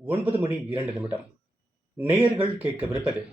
ஒன்பது மணி இரண்டு நிமிடம். நேயர்கள் கேட்கவிருப்பது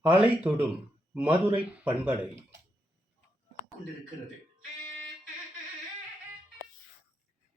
அலை தொடும் மதுரை பண்பலை. கொண்டிருக்கிறது.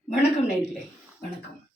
வணக்கம் நேர்களே வணக்கம்.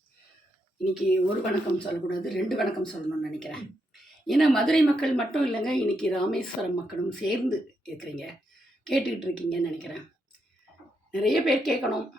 இன்னைக்கு ஒரு வணக்கம் சொல்லக்கூடாது ரெண்டு வணக்கம் சொல்லணும்னு நினைக்கிறேன். ஏன்னா மதுரை மக்கள் மட்டும் இல்லைங்க இன்னைக்கு ராமேஸ்வரம் மக்களும் சேர்ந்து இருக்கிறீங்க கேட்டுக்கிட்டு இருக்கீங்கன்னு நினைக்கிறேன். நிறைய பேர் கேட்கணும்.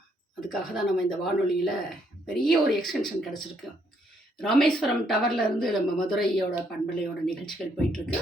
அதுக்காக தான் நம்ம இந்த வானொலியில் பெரிய ஒரு எக்ஸ்டென்ஷன் கிடச்சிருக்கு. ராமேஸ்வரம் டவரில் இருந்து நம்ம மதுரையோட பண்பலையோட நிகழ்ச்சிகள் போயிட்டுருக்கு.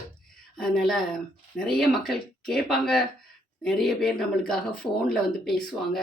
அதனால் நிறைய மக்கள் கேட்பாங்க. நிறைய பேர் நம்மளுக்காக ஃபோனில் வந்து பேசுவாங்க.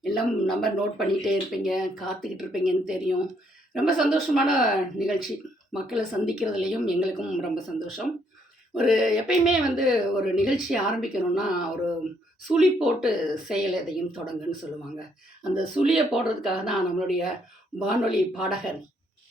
எல்லாம் நம்பர் நோட் பண்ணிகிட்டே இருப்பீங்க. காத்துக்கிட்டு இருப்பீங்கன்னு தெரியும். ரொம்ப சந்தோஷமான நிகழ்ச்சி. மக்களை சந்திக்கிறதுலையும் எங்களுக்கும் ரொம்ப சந்தோஷம். ஒரு எப்பயுமே வந்து ஒரு நிகழ்ச்சி ஆரம்பிக்கணும்னா ஒரு சுழி போட்டு செயல் எதையும் தொடங்குன்னு சொல்லுவாங்க. அந்த சுழியை போடுறதுக்காக தான் நம்மளுடைய வானொலி பாடகர்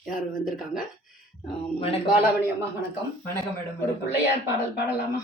யார் வந்திருக்காங்க வணக்கம். பாலாமணி அம்மா வணக்கம் வணக்கம் மேடம் ஒரு பிள்ளையார் பாடல் பாடலாமா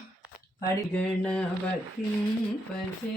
படி கணபதி பஜே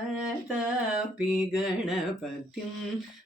அம்பாதாபி கணபதிம்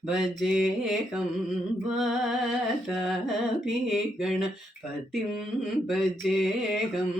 பஜேகம் வாதாபி கணபதிம் பஜேகம்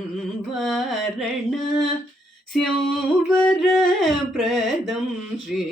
வாரண ஸ்யௌவர பிரதம் ஸ்ரீவாதாபி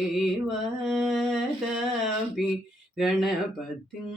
கணபதிம்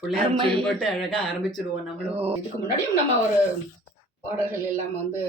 பிள்ளையார் போட்டு அழகா ஆரம்பிச்சிருவோம் நம்மளும். இதுக்கு முன்னாடியும் நம்ம ஒரு பாடல்கள் எல்லாம் வந்து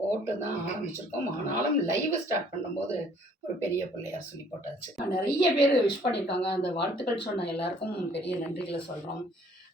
போட்டு தான் ஆரம்பிச்சிருக்கோம். ஆனாலும் லைவ் ஸ்டார்ட் பண்ணும்போது ஒரு பெரிய பிள்ளையார் சொல்லி போட்டாச்சு. நிறைய பேர் விஷ் பண்ணியிருக்காங்க. அந்த வாழ்த்துக்கள் சொன்ன எல்லாருக்கும் பெரிய நன்றிகளை சொல்கிறோம்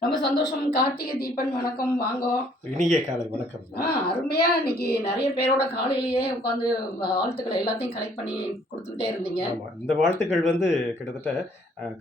ரொம்ப சந்தோஷம். கார்த்திகை தீபன் வணக்கம். வாங்கோ. இனிய காலை வணக்கம். ஆ அருமையாக இன்னைக்கு நிறைய பேரோட காலையிலேயே உட்காந்து வாழ்த்துக்களை எல்லாத்தையும் கலெக்ட் பண்ணி கொடுத்துக்கிட்டே இருந்தீங்க. இந்த வாழ்த்துக்கள் வந்து கிட்டத்தட்ட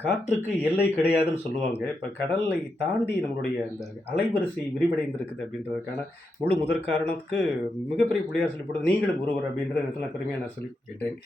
காற்றுக்கு எல்லை கிடையாதுன்னு சொல்லுவாங்க. இப்போ கடலை தாண்டி நம்மளுடைய அந்த அலைவரிசை விரிவடைந்திருக்குது அப்படின்றதுக்கான முழு முதற் காரணத்துக்கு மிகப்பெரிய புள்ளியார் சொல்லி போடுறது நீங்களும் ஒருவர் அப்படின்ற இடத்துல பெருமையாக நான் சொல்லி கேட்டேன்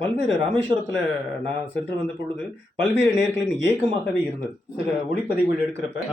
பல்வேறு ராமேஸ்வரத்தில் நான் சென்று வந்த பொழுது பல்வேறு நேர்களின் ஏக்கமாகவே இருந்தது. சில ஒளிப்பதிவுகள் எடுக்கிறப்ப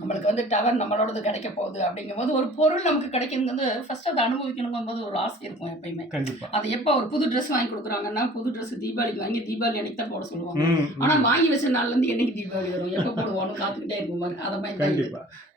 நம்மளுக்கு வந்து டவர் நம்மளோடது கிடைக்க போகுது அப்படிங்கும்போது ஒரு பொருள் நமக்கு கிடைக்குங்கிறது ஃபர்ஸ்ட் அதை அனுபவிக்கணுங்கும் போது ஒரு ஆசை இருக்கும் எப்பயுமே. அது எப்போ ஒரு புது ட்ரெஸ் வாங்கி கொடுக்குறாங்கன்னா புது ட்ரெஸ் தீபாவளிக்கு வாங்கி தீபாவளி அன்னைக்கு தான் போட சொல்லுவாங்க. ஆனா வாங்கி வச்ச நாள்ல இருந்து என்னைக்கு தீபாவளி வரும்? எப்போ போடுவோம்னு காத்துக்கிட்டே இருக்கும் பாருங்க அதை மாதிரி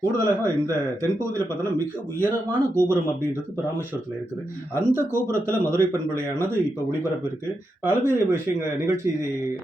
கூடுதலாக இந்த தென்பகுதியில் பார்த்தோன்னா மிக உயரமான கோபுரம் அப்படின்றது இப்போ ராமேஸ்வரத்தில் இருக்குது அந்த கோபுரத்தில் மதுரை பண்பலையானது இப்போ ஒளிபரப்பு இருக்கு பல்வேறு விஷயங்கள் நிகழ்ச்சி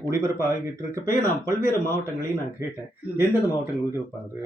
ஒளிபரப்பு ஆகிட்டு இருக்கப்பே நான் பல்வேறு மாவட்டங்களையும் நான் கேட்டேன். எந்தெந்த மாவட்டங்கள் ஒளிபரப்பாது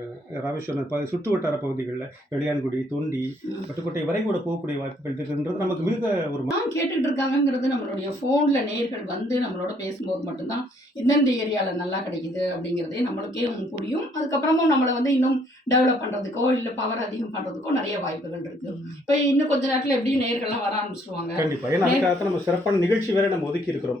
ராமேஸ்வரம் சுற்று வட்டார பகுதிகளில் வெளியான்குடி தொண்டி. பட்டுக்கோட்டை வரை கூட போகக்கூடிய வாய்ப்புகள் இருக்குன்றது நமக்கு மிக ஒரு கேட்டுட்டு இருக்காங்கங்கிறது நம்மளுடைய ஃபோனில் நேர்கள் வந்து நம்மளோட பேசும்போது மட்டும்தான் எந்தெந்த ஏரியாவில் நல்லா கிடைக்குது அப்படிங்கிறதே நம்மளுக்கே புரியும் அதுக்கப்புறமும் நம்மளை வந்து இன்னும் டெவலப் பண்ணுறதுக்கோ இல்லை பவர் அதிகம் பண்ணுறதுக்கோ நிறைய வாய்ப்புகள் இருக்குது இப்போ இன்னும் கொஞ்ச நேரத்தில் எப்படியும் நேர்கள்லாம் வர ஆரம்பிச்சிருவாங்க. கண்டிப்பா. ஏன்னா அதுக்காக நம்ம சிறப்பான நிகழ்ச்சி வேற நம்ம ஒதுக்கி இருக்கிறோம்.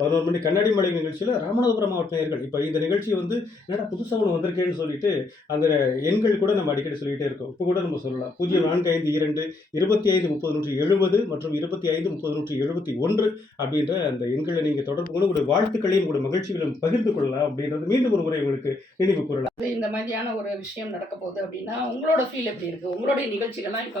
பதினோரு மணி கண்ணாடி மலை நிகழ்ச்சியில் ராமநாதபுரம் மாவட்ட நேர்கள். இப்போ இந்த நிகழ்ச்சி வந்து என்னடா புதுசாக ஒன்று வந்திருக்கேன்னு சொல்லிட்டு அந்த எண்கள் கூட நம்ம அடிக்கடி சொல்லிட்டே இருக்கோம். இப்போ கூட நம்ம சொல்லலாம். பூஜ்ஜியம் நான்கு ஐந்து இரண்டு இருபத்தி ஐந்து முப்பது நூற்றி எழுபது மற்றும் இருபத்தி ஐந்து முப்பது நூற்றி எழுபத்தி ஒன்று அப்படின்ற அந்த எண்களை நீங்கள் தொடர்பு கொண்டு உங்களுடைய வாழ்த்துக்களையும் உங்களுடைய மகிழ்ச்சிகளையும் பகிர்ந்து கொள்ளலாம் அப்படின்றது மீண்டும் ஒரு முறை உங்களுக்கு நினைவு கூறலாம். இந்த மாதிரியான ஒரு விஷயம் நடக்க போகுது அப்படின்னா உங்களோட ஃபீல் எப்படி இருக்கு? உங்களுடைய நிகழ்ச்சிகள்லாம் இப்போ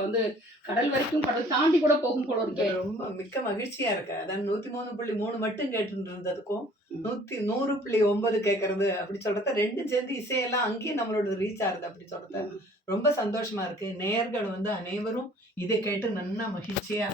வந்து கடல் வரைக்கும் கடல் தாண்டி கூட போகும் போல இருக்கே. ரொம்ப மிக்க மகிழ்ச்சியா இருக்கு அதான் நூத்தி மூணு புள்ளி மூணு மட்டும் கேட்டு இருந்ததுக்கும். நூத்தி நூறு புள்ளி ஒன்பது கேட்கறது அப்படி சொல்றத ரெண்டும் சேர்ந்து இசையெல்லாம் அங்கேயே நம்மளோட ரீச் ஆகுது அப்படி சொல்றத ரொம்ப சந்தோஷமா இருக்கு. நேயர்கள் வந்து அனைவரும் இதை கேட்டு நன்னா மகிழ்ச்சியா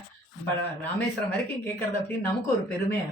ராமேஸ்வரம் வரைக்கும் கேட்கறது அப்படின்னு நமக்கு ஒரு பெருமையா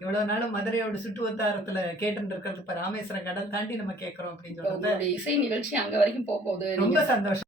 இவ்வளவு நாளும் மதுரையோட சுற்று வட்டாரத்துல கேட்டு இருக்கிறது இப்ப ராமேஸ்வரம் கடல் தாண்டி நம்ம கேட்கறோம் அப்படின்னு சொல்றது உங்களுடைய இசை நிகழ்ச்சி அங்க வரைக்கும் போக போகுது. ரொம்ப சந்தோஷம்.